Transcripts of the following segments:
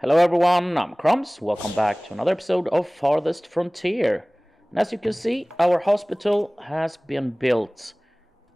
Hello everyone, I'm Crumbs. Welcome back to another episode of Farthest Frontier. And as you can see, our hospital has been built.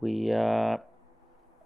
We uh,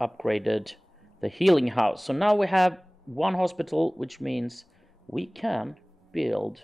upgraded the healing house. So now we have one hospital, which means we can build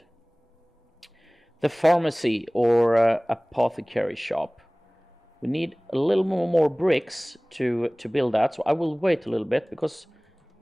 the pharmacy or uh, apothecary shop. We need a little more, more bricks to, to build that, so I will wait a little bit because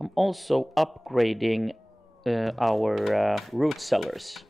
I'm also upgrading our uh, root cellars.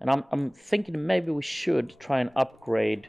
And I'm, I'm thinking maybe we should try and upgrade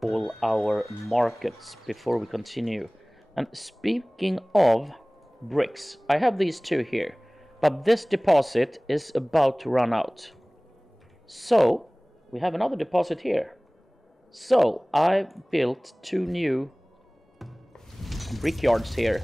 all our markets before we continue. And speaking of bricks, I have these two here, but this deposit is about to run out. So, we have another deposit here. So, I built two new brickyards here.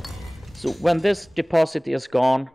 So when this deposit is gone,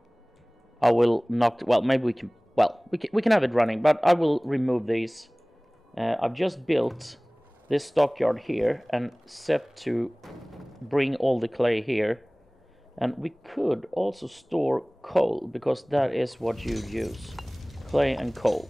I will not, well, maybe we can, well, we can, we can have it running, but I will remove these. Uh, I've just built this stockyard here and set to bring all the clay here. And we could also store coal, because that is what you use. Clay and coal.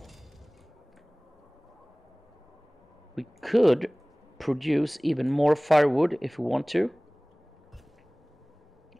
We could produce even more firewood if we want to.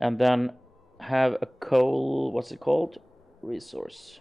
And then have a coal, what's it called? Resource.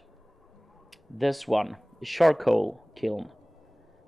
This one, a charcoal kiln.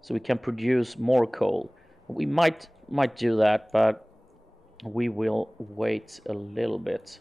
So we can produce more coal. We might might do that, but we will wait a little bit.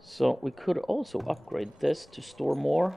So we could also upgrade this to store more.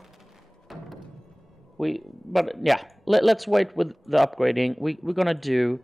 We, but yeah, let, us wait with the upgrading. We, we're gonna do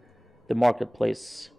the marketplace,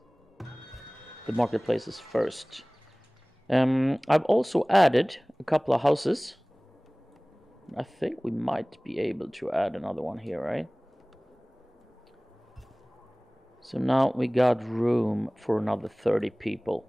the marketplaces first. Um, I've also added a couple of houses. I think we might be able to add another one here, right? So now we got room for another 30 people.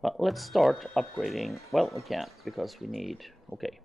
But let's start upgrading. Well, we can't because we need... Okay.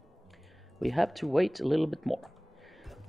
We have to wait a little bit more.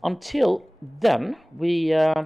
Until then, we... Uh,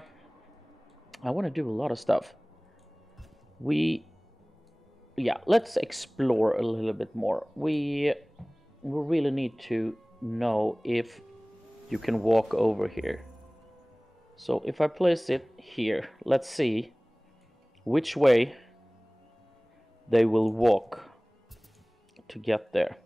I want to do a lot of stuff. We yeah, let's explore a little bit more. We we really need to know if you can walk over here. So if I place it here, let's see which way they will walk to get there.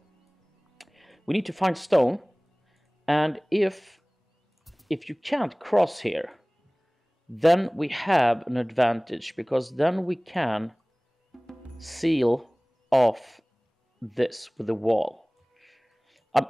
We need to find stone and if if you can't cross here then we have an advantage because then we can seal off this with a wall. Um,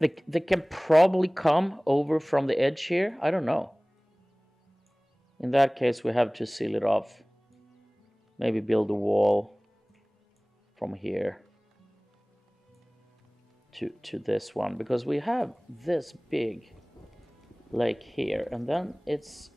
they, they can probably come over from the edge here. I don't know. In that case, we have to seal it off. Maybe build a wall from here to, to this one. Because we have this big lake here. And then it's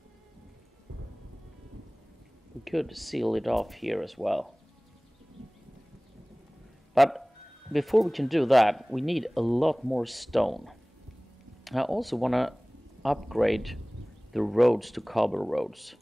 we could seal it off here as well. But before we can do that, we need a lot more stone. I also want to upgrade the roads to cobble roads.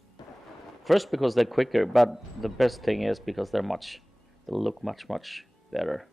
First because they're quicker, but the best thing is because they're much, they look much, much better.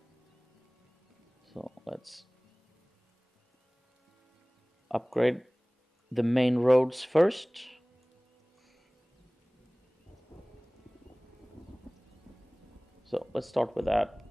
So let's upgrade the main roads first. So let's start with that.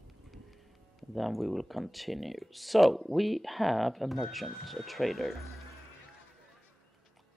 Then we will continue. So we have a merchant, a trader.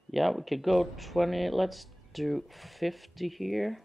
Yeah, we could go 20. Let's do 50 here.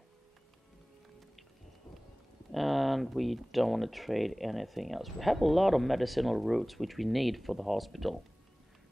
And we don't want to trade anything else. We have a lot of medicinal roots which we need for the hospital.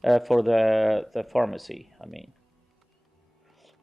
Uh, for the, the pharmacy, I mean.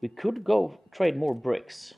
We could go trade more bricks.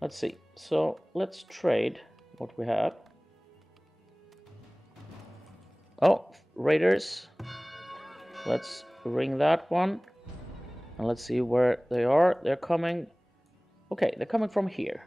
Let's see. So let's trade what we have. Oh, raiders. Let's ring that one. And let's see where they are. They're coming. Okay, they're coming from here.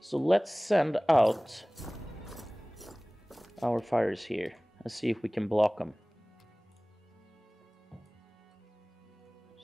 So let's send out our fires here and see if we can block them.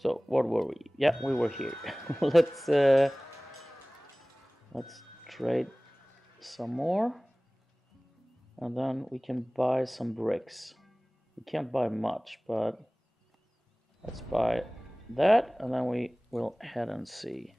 So what were we? Yeah, we were here. let's uh, Let's trade some more. And then we can buy some bricks. We can't buy much, but let's buy that and then we will head and see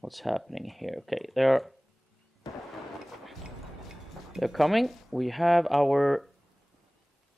what's happening here. Okay, they're they're coming. We have our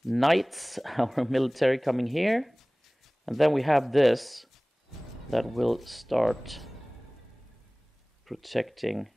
knights, our military coming here. And then we have this that will start protecting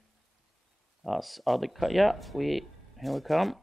us. Are they yeah, we here we come.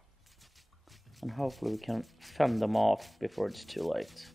And hopefully we can fend them off before it's too late.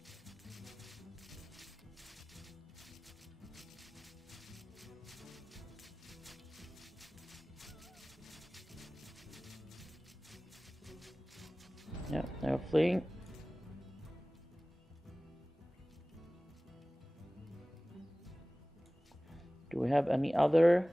Yeah, they're fleeing. Do we have any other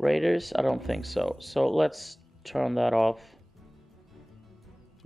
raiders? I don't think so. So let's turn that off.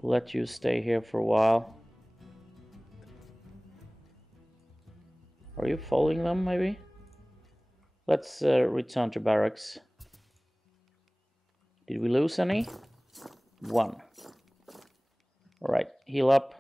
Let you stay here for a while. Are you following them, maybe? Let's uh, return to barracks. Did we lose any? One. Alright, heal up.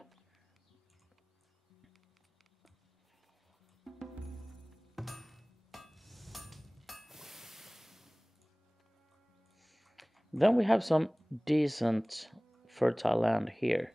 Then we have some decent fertile land here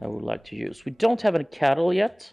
I would like to use. We don't have any cattle yet,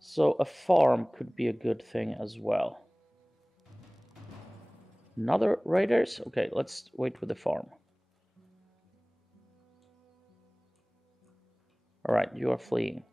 so a farm could be a good thing as well. Another raiders? Okay, let's wait with the farm. Alright, you are fleeing.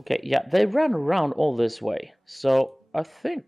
Okay, yeah, they ran around all this way. So I think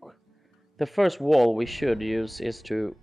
the first wall we should use is to,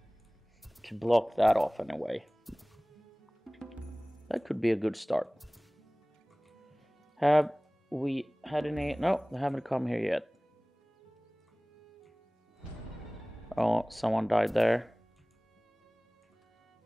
to block that off anyway. That could be a good start. Have we had any... No, they haven't come here yet. Oh, someone died there.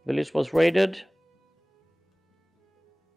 Village was raided.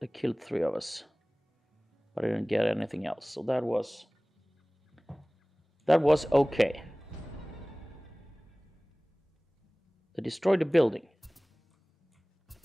They killed three of us. But I didn't get anything else. So that was... That was okay. They destroyed a building.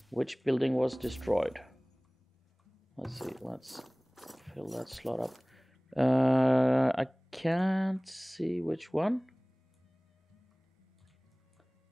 Which building was destroyed? Let's see, let's fill that slot up. Uh, I can't see which one.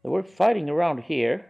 They were fighting around here.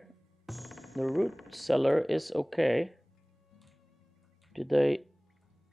The root cellar is okay. Did they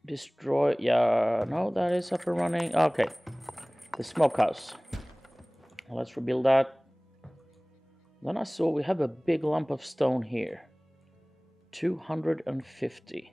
destroy? Yeah, no, that is up and running. Okay, the smokehouse. Let's rebuild that. Then I saw we have a big lump of stone here. 250.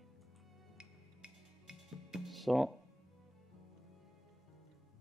So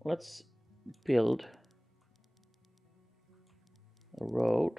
let's build a road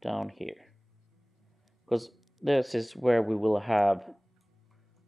down here because this is where we will have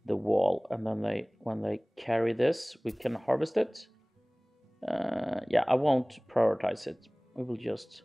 the wall and then they when they carry this we can harvest it uh, yeah I won't prioritize it we will just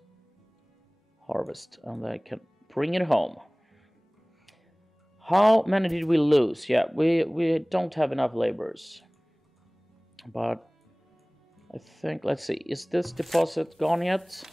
harvest and they can bring it home how many did we lose? Yeah, we, we don't have enough laborers. But I think, let's see, is this deposit gone yet?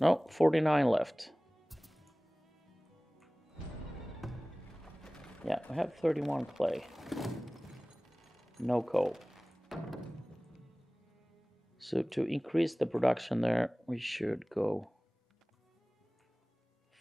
No, 49 left. Yeah, we have 31 clay. No coal. So to increase the production there, we should go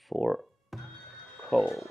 for coal.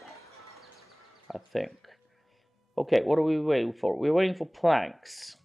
I think. Okay, what are we waiting for? We're waiting for planks.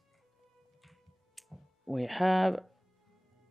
We have...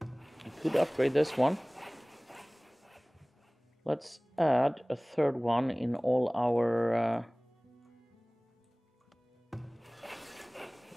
I could upgrade this one. Let's add a third one in all our... Uh...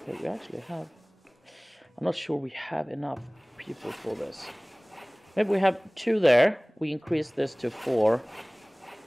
Okay, we actually have... I'm not sure we have enough people for this. Maybe we have two there. We increase this to four.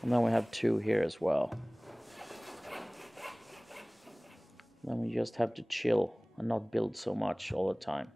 And then we have two here as well. Then we just have to chill and not build so much all the time.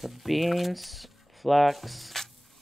The beans, flax,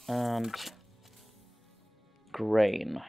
and grain.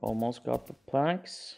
Almost got the planks.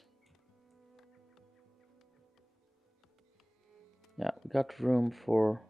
Yeah, we got room for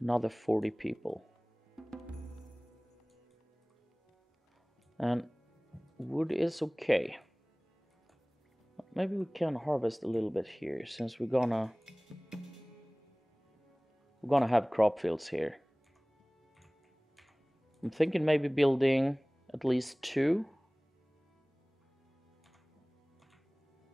another 40 people. And wood is okay. Maybe we can harvest a little bit here since we're gonna we're gonna have crop fields here. I'm thinking maybe building at least two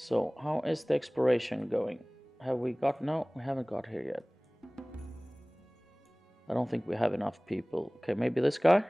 So how is the exploration going? Have we got, no, we haven't got here yet. I don't think we have enough people. Okay, maybe this guy?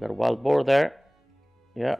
Got a wild boar there. Yeah,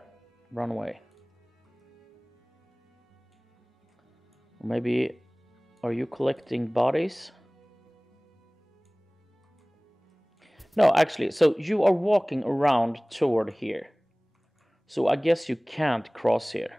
run away. Maybe, are you collecting bodies? No, actually, so you are walking around toward here. So I guess you can't cross here.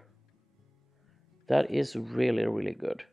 That is really, really good.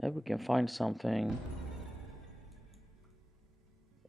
Maybe we can find something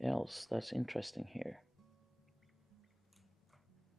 else that's interesting here.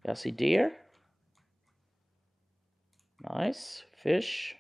Yeah, see deer. Nice. Fish.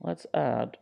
Let's add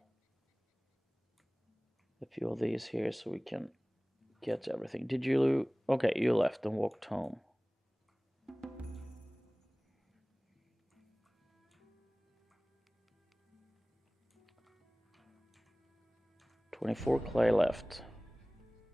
a few of these here so we can get everything. Did you... Okay, you left and walked home. Twenty-four clay left.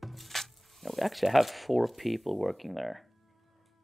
Now we actually have four people working there.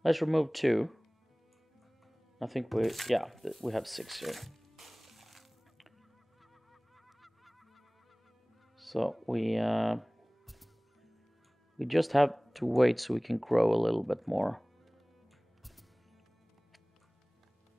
Let's remove two. I think we, yeah, we have six here. So we uh, we just have to wait so we can grow a little bit more.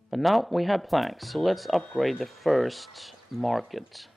But now we have planks, so let's upgrade the first market.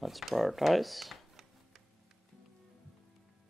Let's prioritize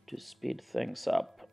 to speed things up.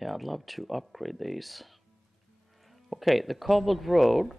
Yeah, I'd love to upgrade these. Okay, the cobbled road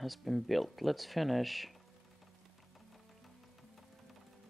has been built. Let's finish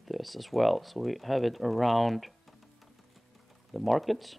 this as well. So we have it around the markets.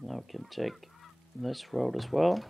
Now we can take this road as well.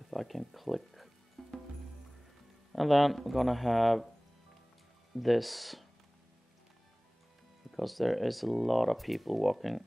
If I can click. And then we're gonna have this because there is a lot of people walking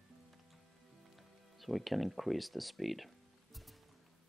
so we can increase the speed.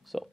So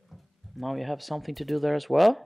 now you have something to do there as well.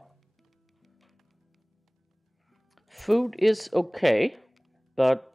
Food is okay, but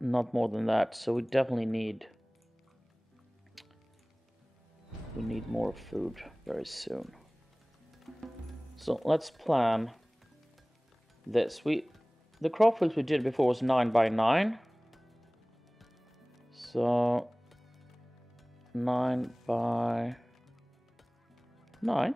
not more than that. So we definitely need we need more food very soon. So let's plan this. We the crop fields we did before was nine by nine. So 9 by 9.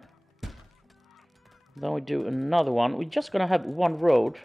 Then we do another one. We're just going to have one road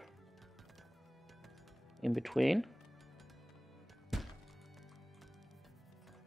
in between.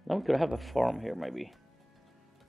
Then we could have a farm here maybe.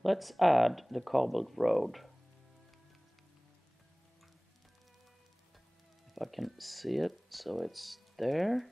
Let's add the cobbled road. If I can see it, so it's there.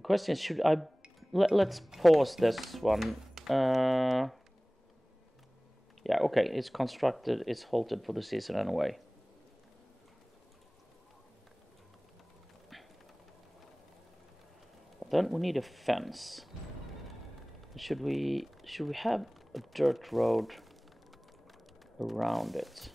The question is, should I... Let, us pause this one. Uh, yeah, okay, it's constructed, it's halted for the season anyway. But then we need a fence. Should we should we have a dirt road around it?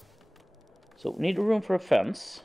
So we need a room for a fence.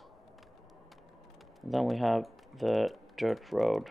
And then we have the dirt road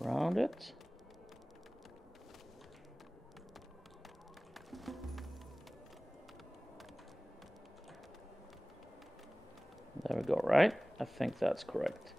around it. There we go, right? I think that's correct.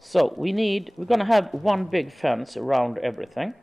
So we need, we're gonna have one big fence around everything.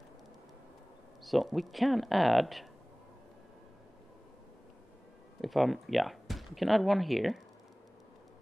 So we can add, if I'm, yeah, we can add one here.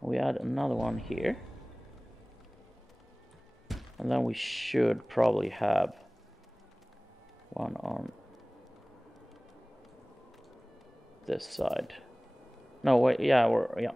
We add another one here. And then we should probably have one on this side. No, wait, yeah, we're, yeah.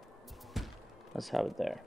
Let's have it there.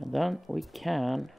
And then we can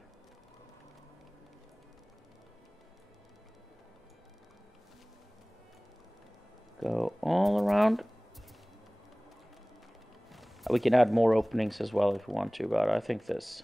go all around. We can add more openings as well if we want to, but I think this.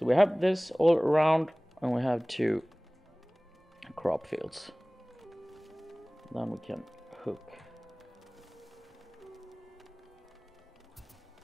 So we have this all around and we have two crop fields. Then we can hook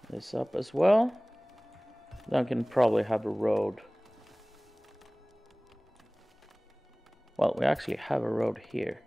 this up as well. Then we can probably have a road. Well, we actually have a road here.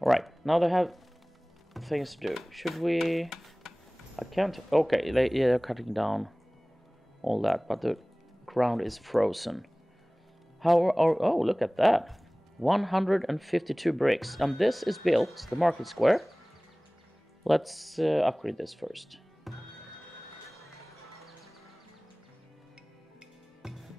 Alright, now they have things to do. Should we... I can't... Okay, they, yeah, they're cutting down all that, but the ground is frozen. How are... Oh, look at that. 152 bricks. And this is built, the market square. Let's uh, upgrade this first.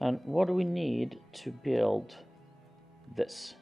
And what do we need to build this?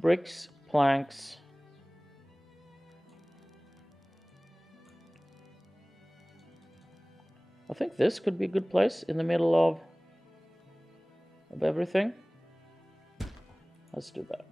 Bricks, planks, I think this could be a good place in the middle of of everything. Let's do that.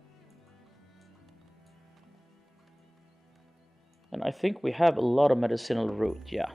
And I think we have a lot of medicinal root, yeah.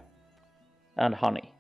And honey.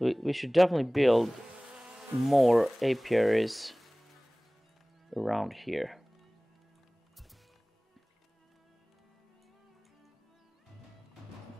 We, we should definitely build more apiaries around here.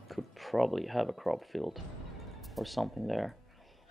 Could probably have a crop field or something there.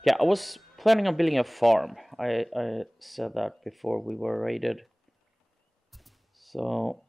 Yeah, I was planning on building a farm. I, I said that before we were raided. So,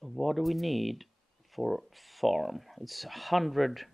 what do we need for farm? It's 100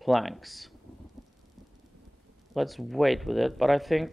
planks. Let's wait with it, but I think...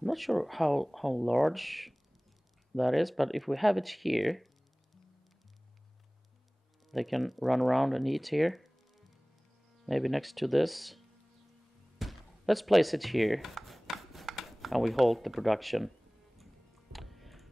I'm not sure how, how large that is, but if we have it here, they can run around and eat here. Maybe next to this. Let's place it here. And we hold the production.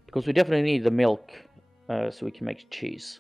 Because we definitely need the milk uh, so we can make cheese.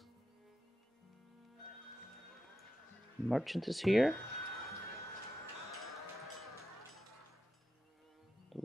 Merchant is here.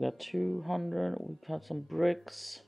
We got 200, we've got some bricks.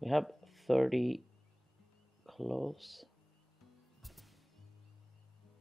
We have 30 clothes.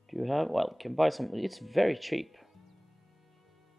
Do you have, well, can buy some, it's very cheap.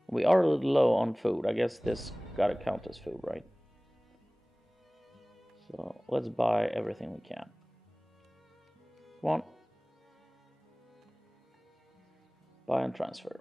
We are a little low on food. I guess this gotta count as food, right? So let's buy everything we can. One. Buy and transfer.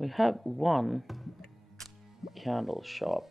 We have one candle shop.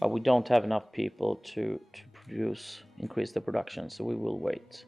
But we don't have enough people to, to produce, increase the production, so we will wait.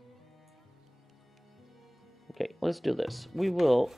Okay, let's do this. We will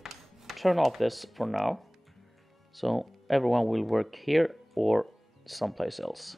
turn off this for now. So everyone will work here or someplace else.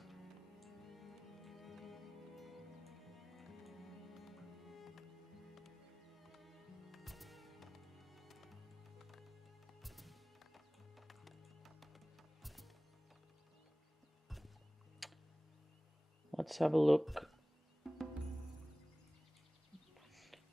Let's have a look.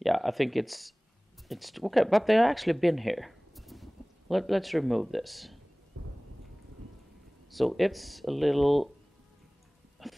Yeah, I think it's it's okay, but they've actually been here. Let, let's remove this. So it's a little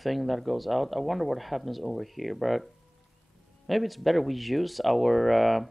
thing that goes out. I wonder what happens over here, but maybe it's better we use our uh,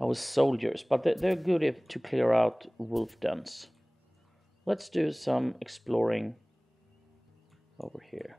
our soldiers, but they're, they're good if to clear out wolf dens. let's do some exploring over here.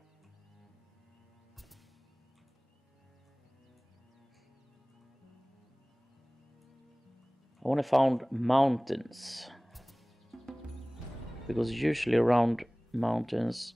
I want to find mountains because usually around mountains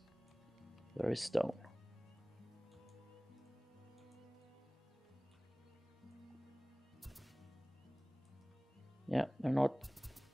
there is stone. Yeah, they're not...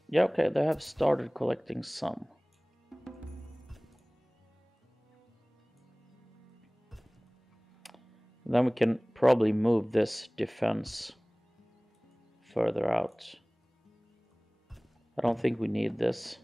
Yeah, okay, they have started collecting some. Then we can probably move this defense further out. I don't think we need this.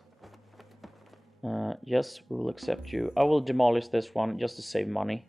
Uh, yes, we will accept you. I will demolish this one just to save money.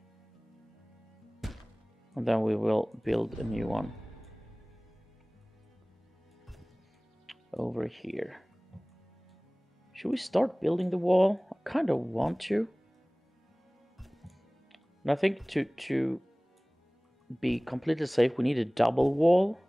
And then we will build a new one. Over here. Should we start building the wall? I kind of want to. And I think to, to be completely safe, we need a double wall.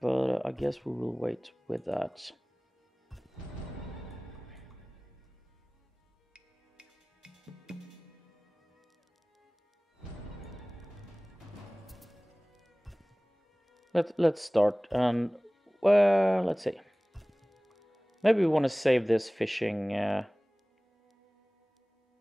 But uh, I guess we will wait with that. Let, let's start and well let's see maybe we want to save this fishing uh,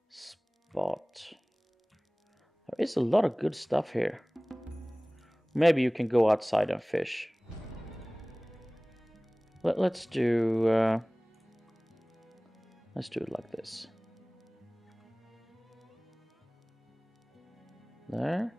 spot there is a lot of good stuff here. Maybe you can go outside and fish. Let, let's do uh, let's do it like this. There.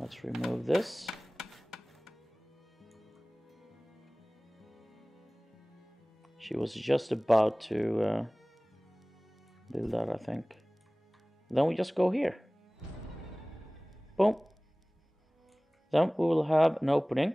Let's remove this. She was just about to uh, build that, I think. Then we just go here. Boom. Then we will have an opening.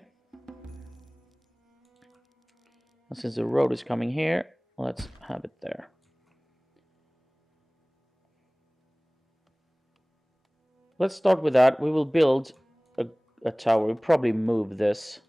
And since the road is coming here, let's have it there. Let's start with that. We will build a, a tower. We'll probably move this.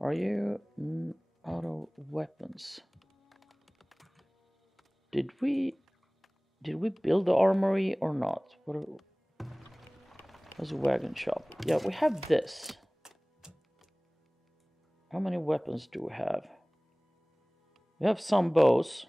Are you mm, out of weapons? Did we did we build the armory or not? What are, there's a wagon shop. Yeah, we have this. How many weapons do we have? We have some bows.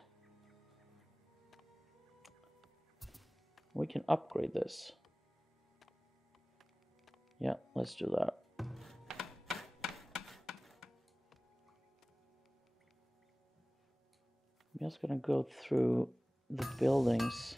We can upgrade this. Yeah, let's do that. I'm just gonna go through the buildings.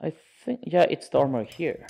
I think, yeah, it's the armor here.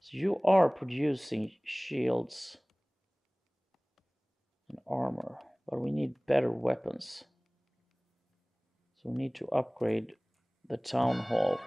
So you are producing shields and armor, but we need better weapons. So we need to upgrade the town hall.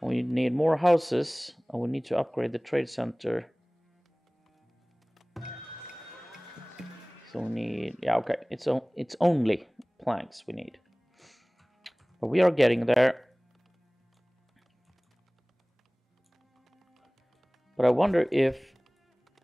We need more houses and we need to upgrade the trade center. So we need, yeah, okay, it's, it's only planks we need. But we are getting there. But I wonder if,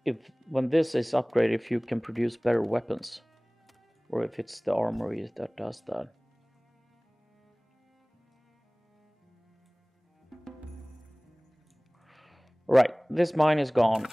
if when this is upgraded, if you can produce better weapons. Or if it's the armory that does that. Right, this mine is gone.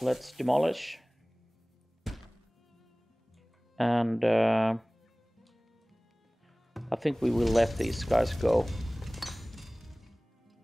Let's demolish. And uh, I think we will let these guys go.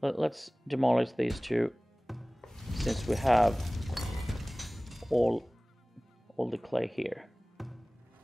Let, let's demolish these two since we have all all the clay here.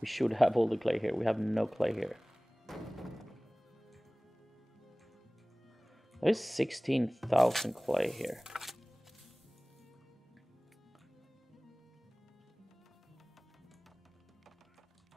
We should have all the clay here. We have no clay here. There's 16,000 clay here.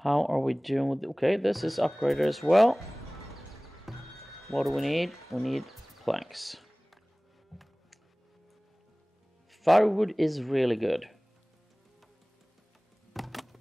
How are we doing with... Okay, this is upgraded as well. What do we need? We need planks. Firewood is really good.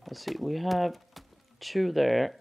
Let's see, we have two there.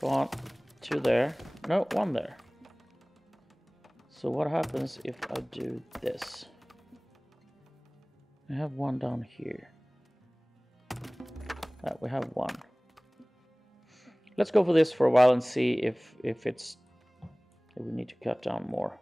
Go on two there. No, one there. So what happens if I do this? I have one down here. Uh, we have one. Let's go for this for a while and see if if it's if we need to cut down more.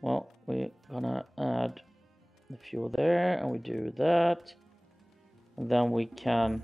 Well, we're gonna add the fuel there and we do that. And then we can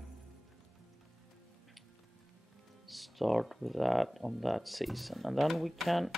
start with that on that season. And then we can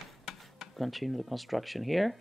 continue the construction here.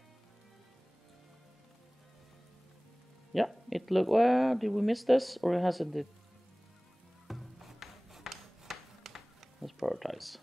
Yeah, it look well. Did we miss this or hasn't it? Let's prioritize.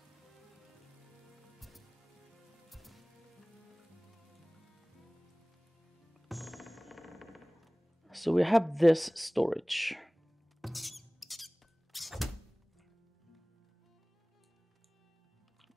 So we have this storage.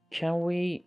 Can we,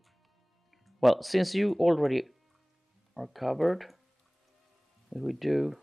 well, since you already are covered, if we do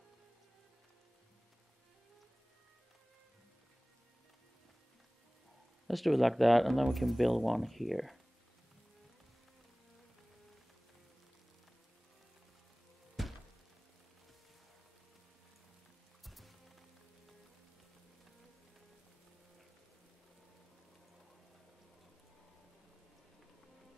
Let's do it like that, and then we can build one here.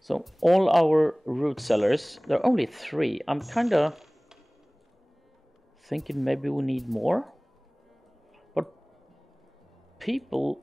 So all our root cellars, there are only three. I'm kind of thinking maybe we need more people,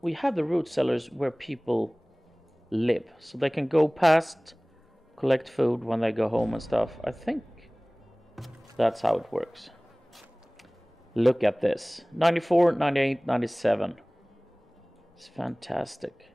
we have the root cellars where people live. So they can go past, collect food when they go home and stuff. I think that's how it works. Look at this. 94, 98, 97. It's fantastic.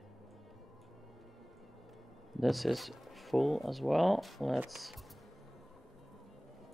This is full as well. Let's...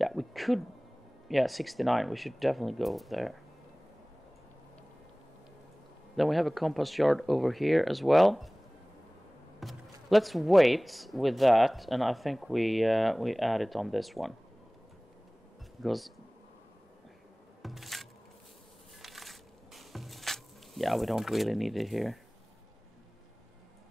Yeah, we could... Yeah, 69. We should definitely go there. Then we have a compost yard over here as well. Let's wait with that, and I think we uh, we add it on this one because yeah, we don't really need it here.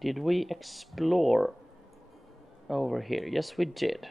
Did we explore over here? Yes, we did.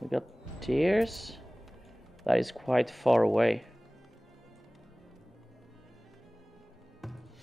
We got deers. That is quite far away.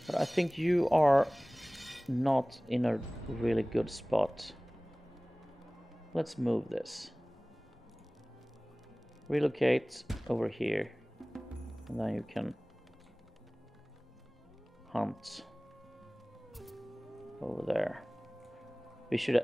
But I think you are not in a really good spot. Let's move this. Relocate over here. And then you can hunt over there. We should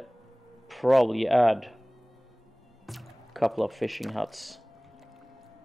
probably add a couple of fishing huts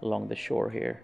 along the shore here.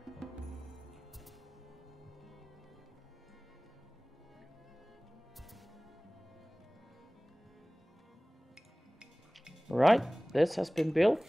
Right, this has been built.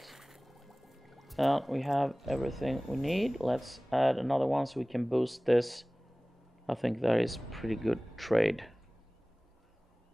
And we have everything we need. Let's add another one so we can boost this. I think that is pretty good trade.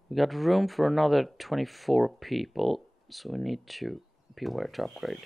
We got room for another 24 people, so we need to be aware to upgrade.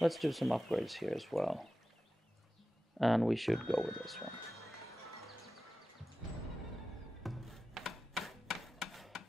Let's do some upgrades here as well. And we should go with this one.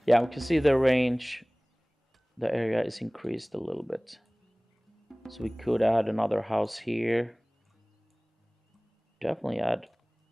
Yeah, we can see the range, the area is increased a little bit. So we could add another house here. Definitely add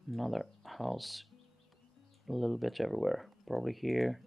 another house a little bit everywhere. Probably here.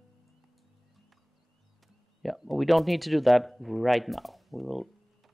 Yeah, but we don't need to do that right now. We will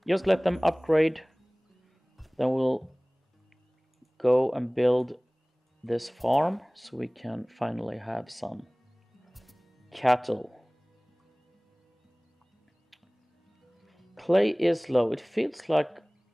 just let them upgrade. Then we'll go and build this farm so we can finally have some cattle. Clay is low. It feels like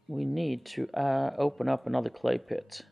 we need to uh, open up another clay pit.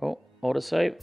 Oh autosave.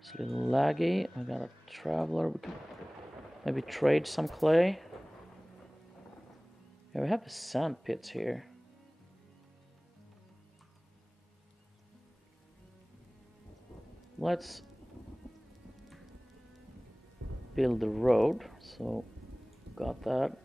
It's a little laggy. I got a traveler. We can maybe trade some clay yeah, we have the sand pits here. Let's build the road. So got that.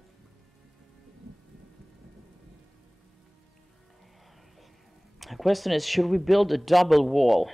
The question is, should we build a double wall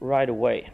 right away?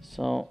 So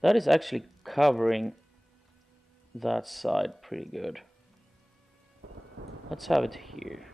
that is actually covering that side pretty good. Let's have it here.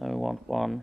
I want one.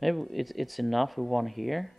Maybe it's, it's enough with one here.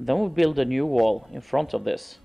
Then we build a new wall in front of this.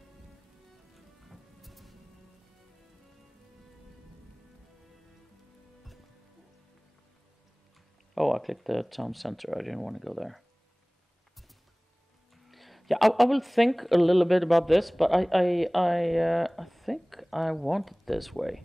Oh, I clicked the town center. I didn't want to go there. Yeah, I, I will think a little bit about this, but I I I, uh, I think I want it this way.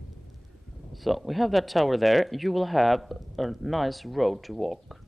So we have that tower there. You will have a nice road to walk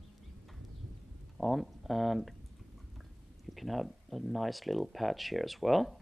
on, and you can have a nice little patch here as well.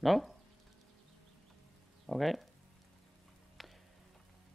No? Okay.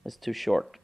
It's too short.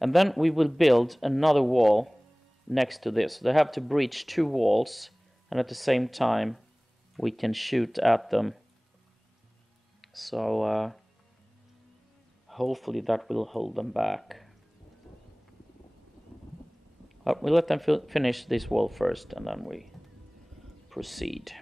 And then we will build another wall next to this. They have to breach two walls and at the same time we can shoot at them. So uh, hopefully that will hold them back. Uh, we let them finish this wall first and then we proceed.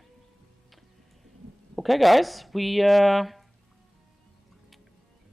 Okay guys, we uh,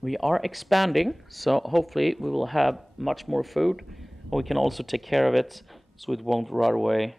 we are expanding, so hopefully we will have much more food. We can also take care of it so it won't rot away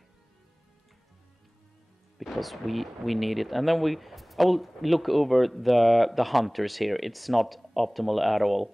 because we we need it. And then we I will look over the the hunters here. It's not optimal at all.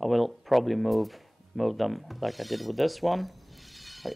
I will probably move move them like I did with this one.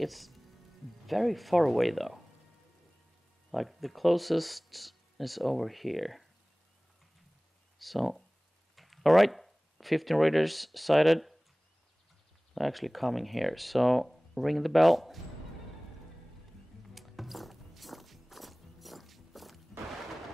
It's very far away though. Like the closest is over here. So, all right, 15 raiders sighted. Actually coming here. So ring the bell.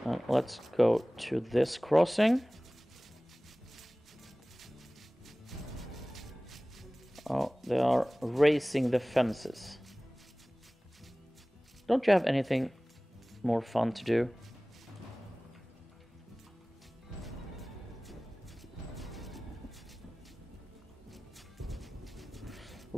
And let's go to this crossing. Oh, they are raising the fences. Don't you have anything more fun to do?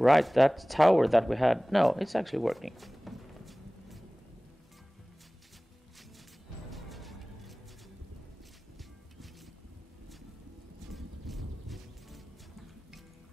Right, that tower that we had, no, it's actually working.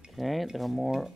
Okay, there are more.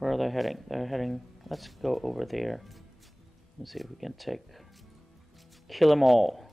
Where are they heading? They're heading. Let's go over there and see if we can take. Kill them all.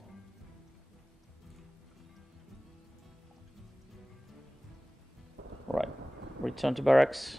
Return to barracks.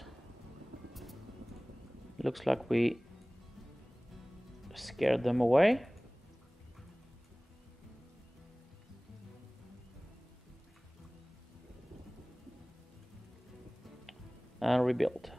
Looks like we scared them away. and rebuild.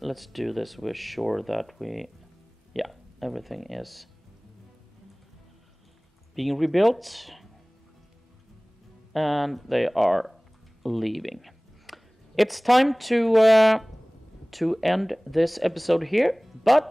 Let's do this. We're sure that we, yeah, everything is being rebuilt and they are leaving. It's time to uh, to end this episode here, but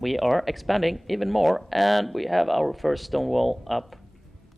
we are expanding even more and we have our first stone wall up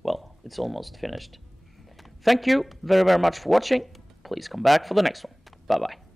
Well, it's almost finished. Thank you very, very much for watching. Please come back for the next one. Bye-bye.